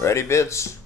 Ready, bits?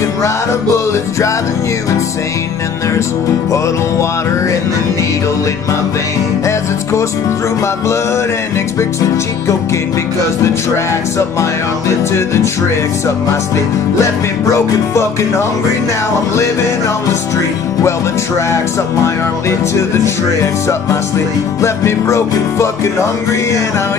Nothing fucking rideable, it's driving you insane. And there's puddle water in the needle in my vein. As it's coursing through my blood and expects to cheat cocaine Because the tracks up my arm lead to the tricks up my sleeve Left me broken, fucking hungry, now I'm living on the street. Well, the tracks up my arm lead to the tricks up my sleeve Left me broken, fucking hungry, and I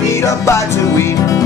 need a bite to eat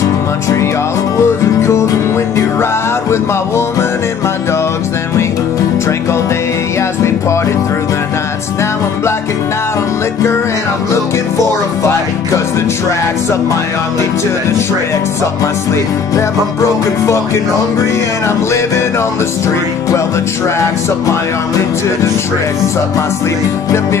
Montreal. It was a cold and windy ride with my woman and my dogs. Then we drank all day as we partied through the nights. Now I'm blacking out on liquor and I'm looking for a fight. Cause the tracks up my arm lead to the tricks up my sleeve. Now I'm broken, fucking hungry, and I'm living on the street. Well, the tracks up my arm lead to the tricks up my sleeve. Left me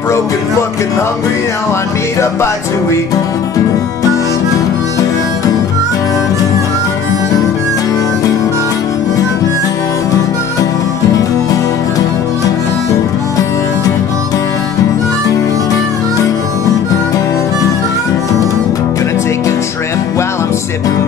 broken, fucking hungry, now I need a bite to eat.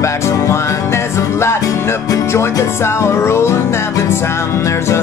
Back some wine. As I'm lighting up a joint, that's how I roll and have the time. There's a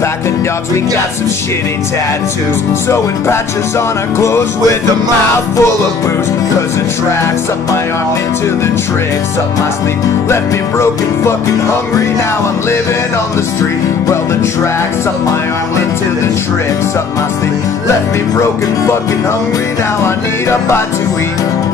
pack of dogs, we got some shitty tattoos. Sewing patches on our clothes with a mouth full of booze. Cause the tracks up my arm into the tricks up my sleeve. Left me broken, fucking hungry, now I'm living on the street. Well, the tracks up my arm into the tricks up my sleeve. Left me broken, fucking hungry, now I need a bite to eat.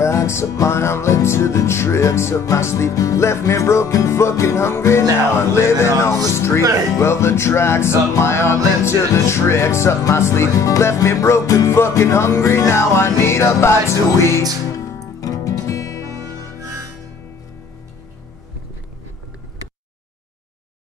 Tracks of my led to the tricks of my sleep. Left me broken, fucking hungry. Now I'm living on the street. Well, the tracks of my led to the tricks of my sleep. Left me broken, fucking hungry. Now I need a bite to eat.